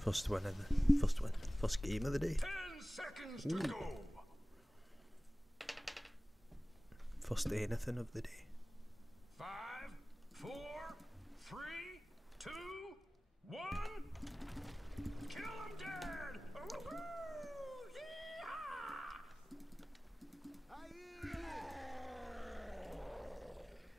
First win of the first win, first game of the day. Ten seconds to go. First anything of the day.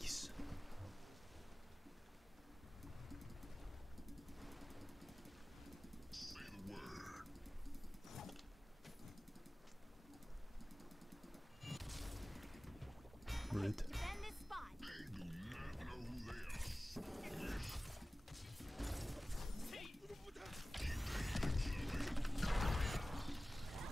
likes.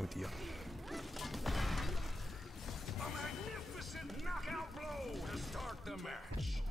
Oh dear. A magnificent knockout blow to start the match.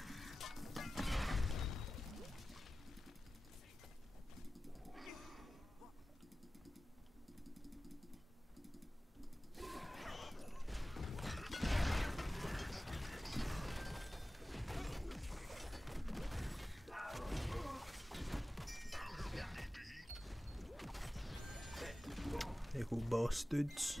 bastards.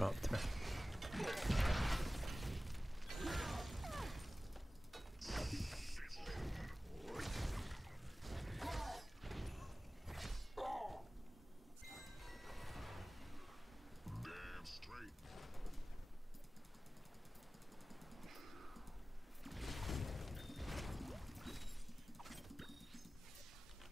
Trump to me.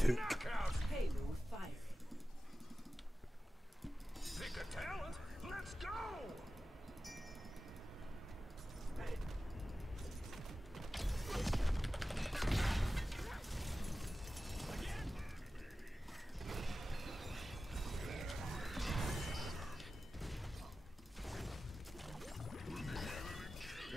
you.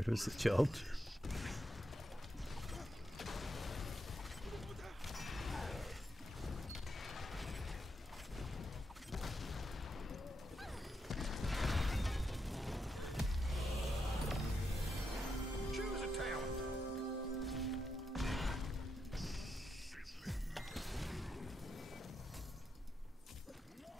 Where was the charge?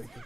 Pretty good.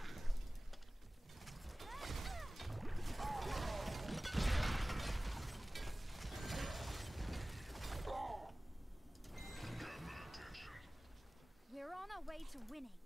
We're on our way to winning.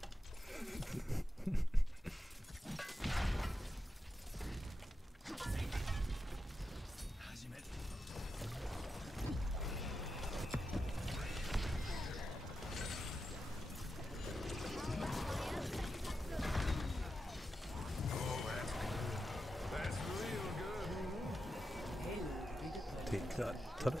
That turret.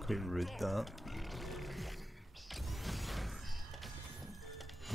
Quite rude that.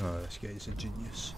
Oh, this guy's a genius.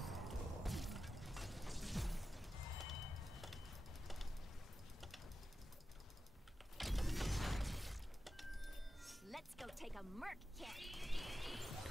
Let's go take a merc camp.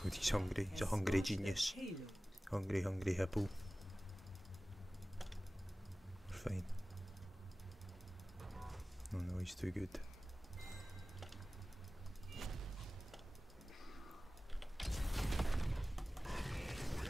God, he's hungry. He's a hungry genius. Hungry, hungry hippo. Fine. Oh no, he's too good.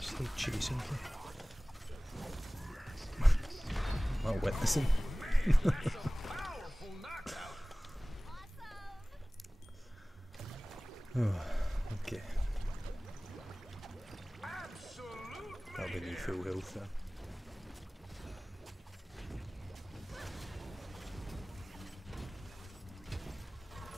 Still chasing him. I'm not witnessing. Awesome. Oh, okay, that'll be new full health then.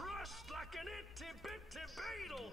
Crushed like an itty bitty beetle.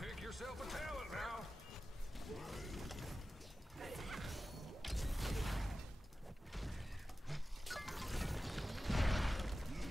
Pick yourself a talent now.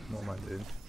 What am I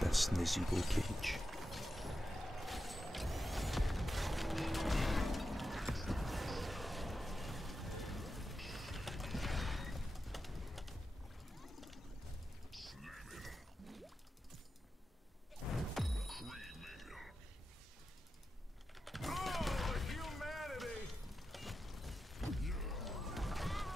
This Nazeebo cage.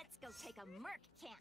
Let's go take a merc camp.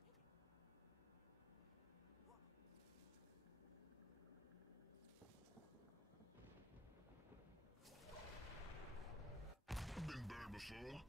Been there before.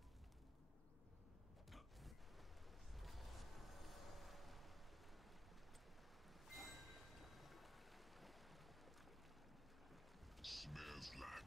Smells like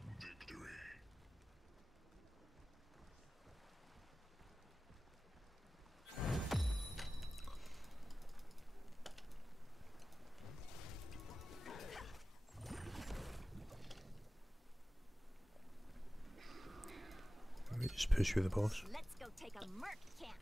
Just push with the boss. Let's go take a merc camp.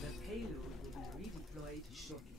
The payload will be redeployed shortly.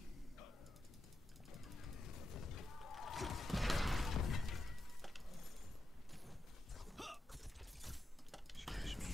Excuse me.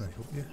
I hope you.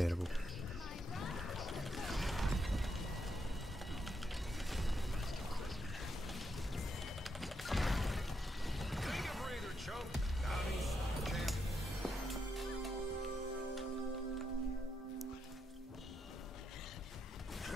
Terrible. Take a breather, chump. Howdy, champ.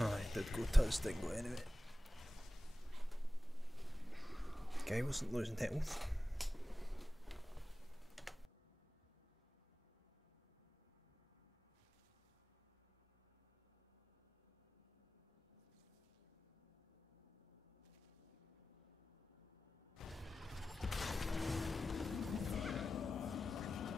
Aye, did go touch Dingo anyway. Guy wasn't losing health.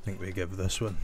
I think we give this one.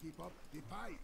Keep up the fight.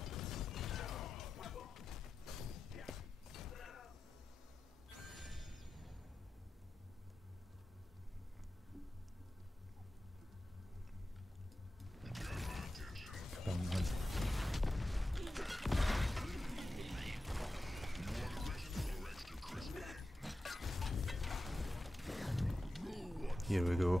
Here we go.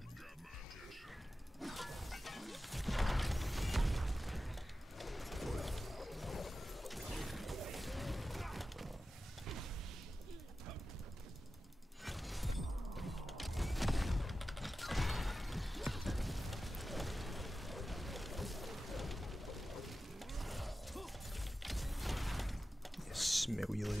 Smell you later.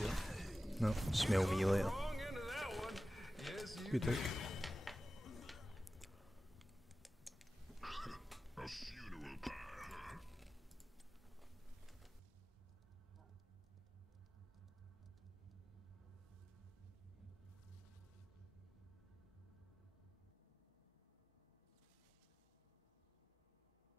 No, smell me later. Wrong end of that one. Yes, you Good did.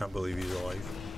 Can't believe he's alive.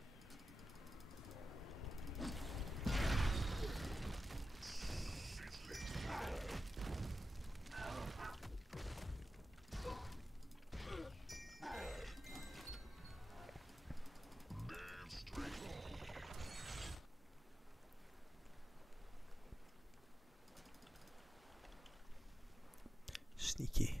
Sneaky.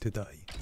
Today.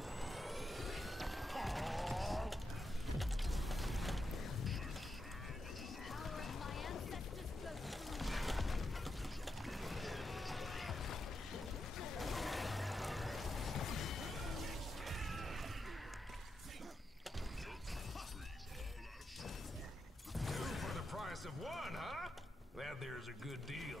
A good deal.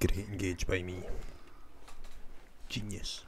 Great engage by me. Genius.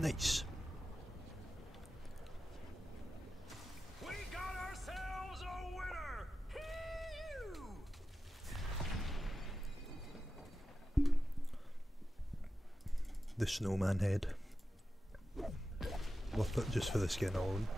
Nice. We got ourselves a winner. The snowman head. Worth it just for the skin alone.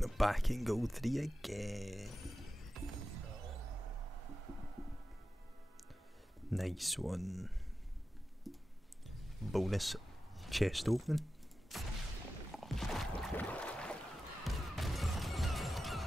Back in gold 3 again. Nice one. Bonus chest opening.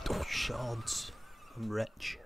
Oh, shards. I'm rich.